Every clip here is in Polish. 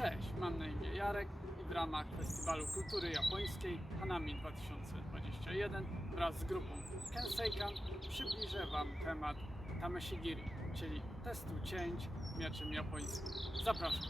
Cześć, mam na imię Jarek i w ramach Festiwalu Kultury Japońskiej Hanami 2021 wraz z grupą Kenseikan przybliżę Wam temat Tameshigiri, czyli testu cięć mieczem japońskim. Zapraszam.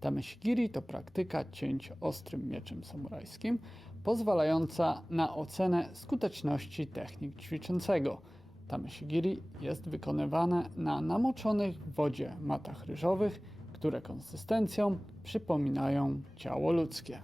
Tameshigiri to praktyka cięć ostrym mieczem samurajskim, pozwalająca na ocenę skuteczności technik ćwiczącego. Tameshigiri jest wykonywane na namoczonych w wodzie matach ryżowych, które konsystencją przypominają ciało ludzkie.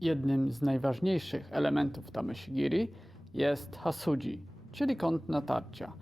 Jednym z najważniejszych elementów tameshigiri jest hasuji, czyli kąt natarcia.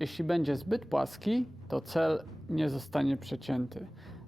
Jeśli będzie zbyt płaski, to cel nie zostanie przecięty.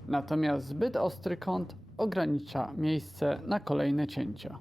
Natomiast zbyt ostry kąt ogranicza miejsce na kolejne cięcia.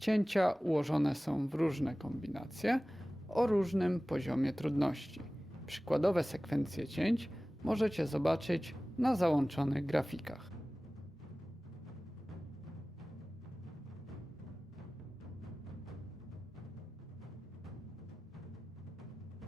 Cięcia ułożone są w różne kombinacje o różnym poziomie trudności. Przykładowe sekwencje cięć możecie zobaczyć na załączonych grafikach.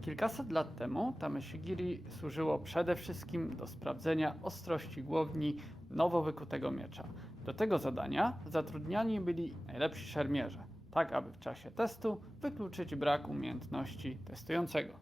Kilkaset lat temu Tameshigiri służyło przede wszystkim do sprawdzenia ostrości głowni nowo wykutego miecza. Do tego zadania zatrudniani byli najlepsi szermierze, tak aby w czasie testu wykluczyć brak umiejętności testującego.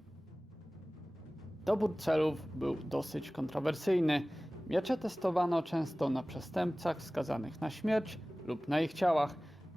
Dobór celów był dosyć kontrowersyjny. Miecze testowano często na przestępcach skazanych na śmierć lub na ich ciałach.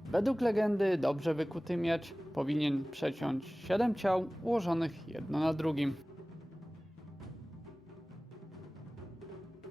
Według legendy dobrze wykuty miecz powinien przeciąć 7 ciał ułożonych jedno na drugim.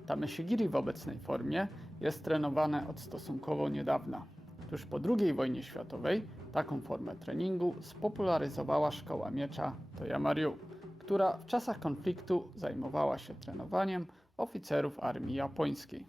Tameshigiri w obecnej formie jest trenowane od stosunkowo niedawna. Tuż po II wojnie światowej taką formę treningu spopularyzowała szkoła miecza Toyama Ryu, która w czasach konfliktu zajmowała się trenowaniem oficerów armii japońskiej.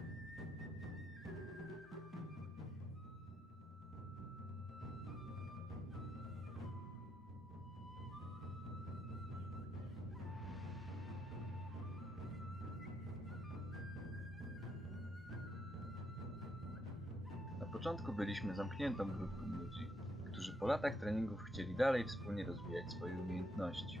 Początku byliśmy zamkniętą grupą ludzi, którzy po latach treningów chcieli dalej wspólnie rozwijać swoje umiejętności.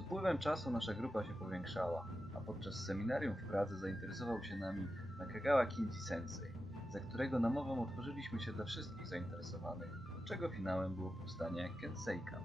upływem czasu nasza grupa się powiększała, a podczas seminarium w Pradze zainteresował się nami Nakagawa Kinji Sensei, za którego namową otworzyliśmy się dla wszystkich zainteresowanych, czego finałem było powstanie Kenseikan.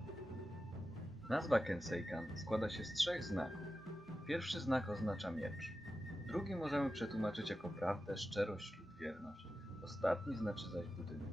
Nazwa Kenseikan składa się z trzech znaków. Pierwszy znak oznacza miecz. Drugi możemy przetłumaczyć jako prawdę, szczerość lub wierność. Ostatni znaczy zaś budynek.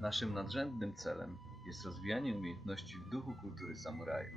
Naszym nadrzędnym celem jest rozwijanie umiejętności w duchu kultury samuraju.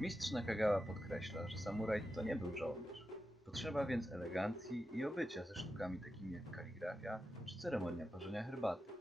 Mistrz Nakagawa podkreśla, że samuraj to nie był żołnierz. Potrzeba więc elegancji i obycia ze sztukami takimi jak kaligrafia czy ceremonia parzenia herbaty.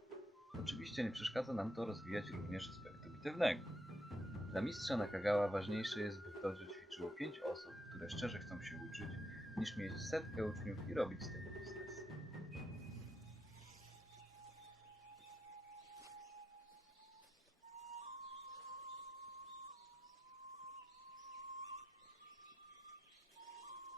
Oczywiście nie przeszkadza nam to rozwijać również aspektu bitewnego. Dla mistrza Nakagawa ważniejsze jest, by w dodze ćwiczyło pięć osób, które szczerze chcą się uczyć, niż mieć setkę uczniów i robić z tego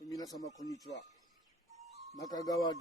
皆様こんにちは。中川流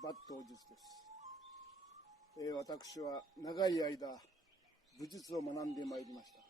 抜刀術です、えー私は長い間武術を学んでまいりました。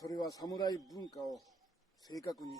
それは侍文化を正確に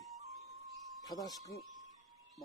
正しく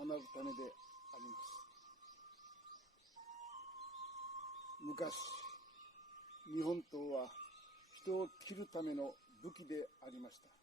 学ぶためであります。昔日本刀は人を切るための武器でありました。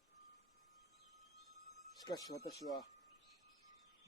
しかし私は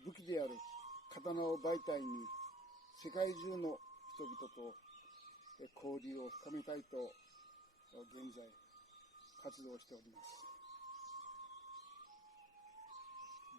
武器である刀を媒体に世界中の人々と交流を深めたいと現在活動しております。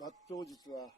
抜刀術は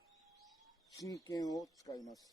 真剣を使います。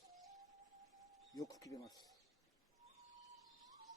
よく切れます。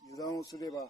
油断をすれば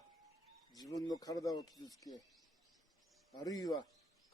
自分の体を傷つけあるいは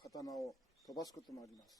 刀を飛ばすこともあります。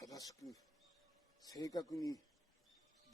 正しく正確に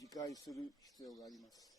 理解する必要があります。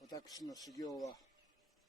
私の修行は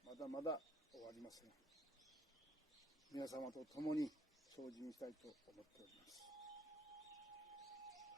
まだまだ終わりません。皆様と共に精進したいと思っております。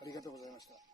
ありがとうございました。